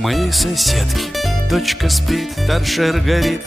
той соседки. Дочка спит, торшер горит.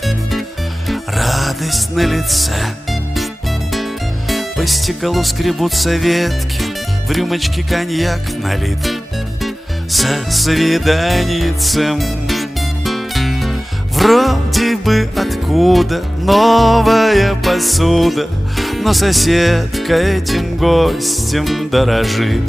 Радость на лице. По стеклу скребутся ветки В рюмочке коньяк налит. Со свиданицем. Вроде бы откуда новая посуда Но соседка этим гостем дорожит.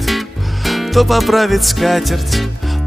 То поправит скатерть,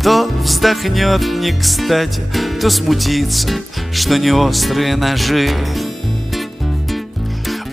то вздохнет не кстати То смутится, что не острые ножи.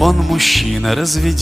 Он мужчина разведен